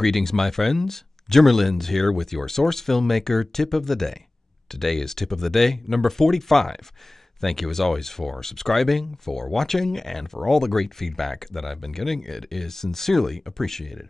Greetings, my friends. Jimer Lins here with your Source Filmmaker Tip of the Day. Today is Tip of the Day number 45. Thank you, as always, for subscribing, for watching, and for all the great feedback that I've been getting. It is sincerely appreciated.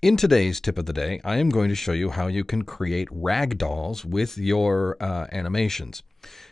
In today's tip of the day, I am going to show you how you can create ragdolls with your uh, animations.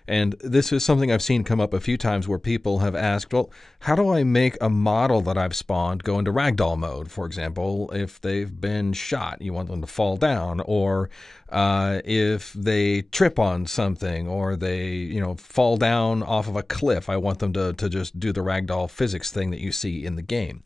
And this is something I've seen come up a few times where people have asked, well, how do I make a model that I've spawned go into ragdoll mode? For example, if they've been shot, you want them to fall down, or uh, if they trip on something, or they, you know, fall down off of a cliff, I want them to, to just do the ragdoll physics thing that you see in the game.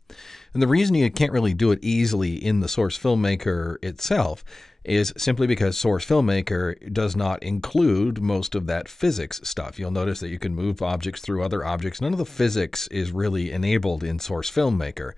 And the reason you can't really do it easily in the Source Filmmaker itself is simply because Source Filmmaker does not include most of that physics stuff. You'll notice that you can move objects through other objects. None of the physics is really enabled in Source Filmmaker.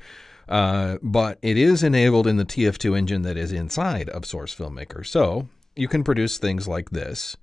Uh, but it is enabled in the TF2 engine that is inside of Source Filmmaker. So you can produce things like this,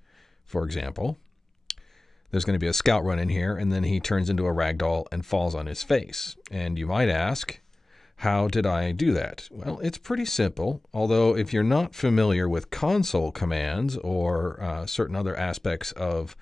for example. There's going to be a scout run in here, and then he turns into a ragdoll and falls on his face. And you might ask, how did I do that? Well, it's pretty simple, although if you're not familiar with console commands or uh, certain other aspects of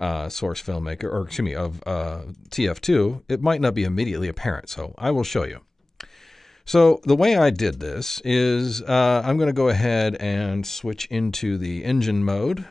uh, Source Filmmaker, or excuse me, of uh, TF2, it might not be immediately apparent, so I will show you. So the way I did this is uh, I'm going to go ahead and switch into the engine mode.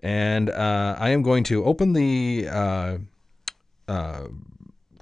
And uh, I am going to open the uh,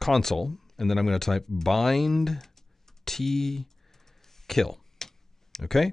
console and then I'm going to type bind t kill. Okay?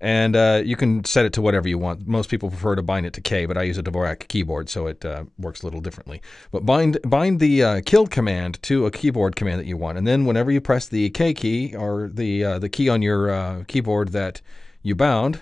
And uh, you can set it to whatever you want. Most people prefer to bind it to K, but I use a Dvorak keyboard, so it uh, works a little differently. But bind bind the uh, kill command to a keyboard command that you want, and then whenever you press the K key or the uh, the key on your uh, keyboard that you bound,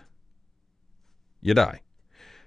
you die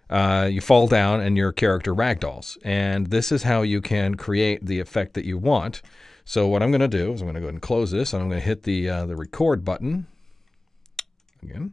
uh, you fall down and your character ragdolls. And this is how you can create the effect that you want. So what I'm going to do is I'm going to go ahead and close this, and I'm going to hit the uh, the record button again.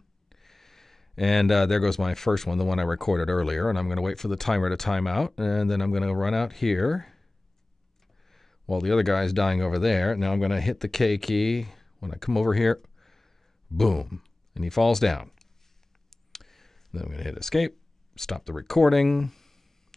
And uh, there goes my first one, the one I recorded earlier. And I'm going to wait for the timer to time out. And then I'm going to run out here while the other guy is dying over there. Now I'm going to hit the K key. When I come over here, boom, and he falls down. Then I'm going to hit escape stop the recording.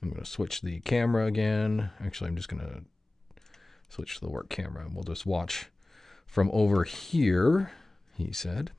I'm going to switch the camera again. Actually, I'm just going to switch to the work camera. And we'll just watch from over here, he said.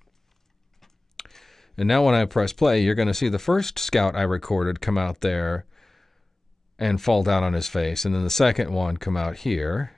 And now when I press play, you're going to see the first scout I recorded come out there and fall down on his face. And then the second one come out here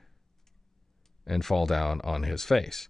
and fall down on his face.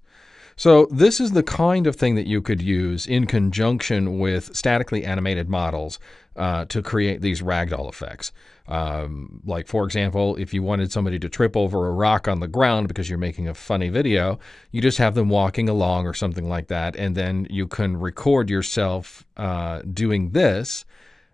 So this is the kind of thing that you could use in conjunction with statically animated models uh, to create these ragdoll effects. Um, like, for example, if you wanted somebody to trip over a rock on the ground because you're making a funny video, you just have them walking along or something like that, and then you can record yourself uh, doing this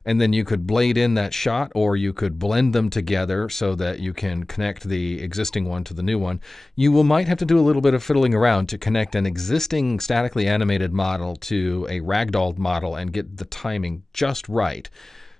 and then you could blade in that shot or you could blend them together so that you can connect the existing one to the new one. You will might have to do a little bit of fiddling around to connect an existing statically animated model to a ragdoll model and get the timing just right.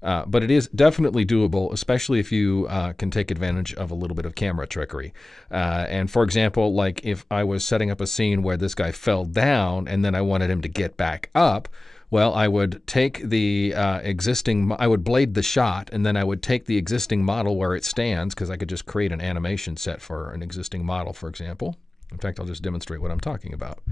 Uh, but it is definitely doable, especially if you uh, can take advantage of a little bit of camera trickery. Uh, and for example, like if I was setting up a scene where this guy fell down and then I wanted him to get back up, well, I would take the uh, existing, I would blade the shot, and then I would take the existing model where it stands, because I could just create an animation set for an existing model, for example. In fact, I'll just demonstrate what I'm talking about.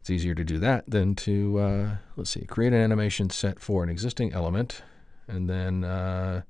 It's easier to do that than to, uh, let's see, create an animation set for an existing element, and then uh,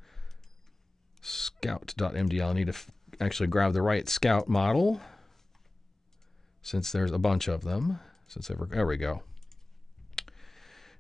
scout.mdl. I need to actually grab the right scout model, since there's a bunch of them. Since ever, there we go.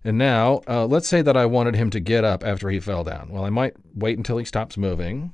And now, uh, let's say that I wanted him to get up after he fell down. Well, I might wait until he stops moving.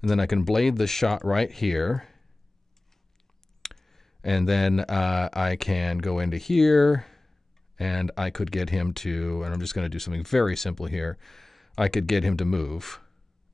And then I can blade the shot right here. And then uh, I can go into here and I could get him to, and I'm just going to do something very simple here. I could get him to move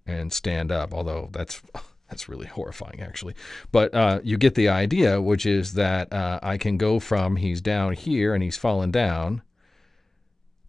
and stand up, although that's that's really horrifying actually. But uh, you get the idea, which is that uh, I can go from he's down here and he's fallen down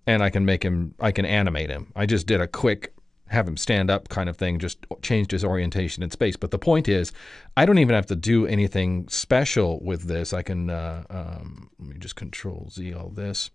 and I can make him, I can animate him. I just did a quick have him stand up kind of thing, just changed his orientation in space. But the point is, I don't even have to do anything special with this. I can, uh, um, let me just control Z all this.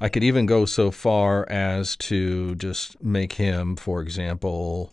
I could even go so far as to just make him, for example,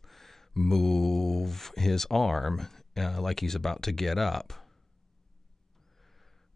move his arm uh, like he's about to get up.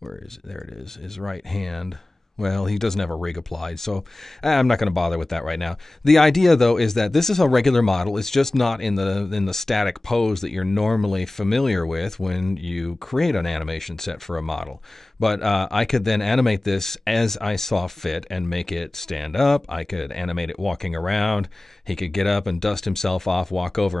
Where is it? There it is. His right hand. Well, he doesn't have a rig applied, so I'm not going to bother with that right now. The idea, though, is that this is a regular model. It's just not in the in the static pose that you're normally familiar with when you create an animation set for a model. But uh, I could then animate this as I saw fit and make it stand up. I could animate it walking around. He could get up and dust himself off, walk over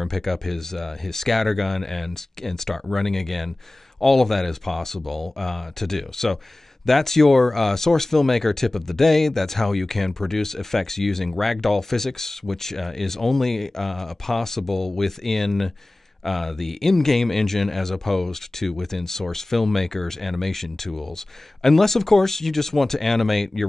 and pick up his uh, his scatter gun and and start running again. All of that is possible uh, to do. So. That's your uh, source filmmaker tip of the day. That's how you can produce effects using ragdoll physics, which uh, is only uh, possible within uh, the in-game engine as opposed to within Source Filmmaker's animation tools. Unless, of course, you just want to animate your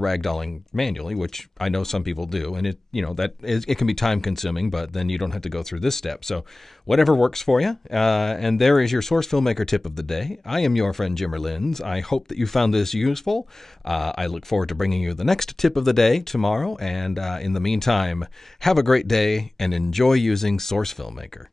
ragdolling manually, which I know some people do, and it you know that is, it can be time-consuming, but then you don't have to go through this step. So whatever works for you. Uh, and there is your Source Filmmaker tip of the day. I am your friend Jimer Lins. I hope that you found this useful. Uh, I look forward to bringing you the next tip of the day tomorrow. And uh, in the meantime, have a great day and enjoy using Source Filmmaker.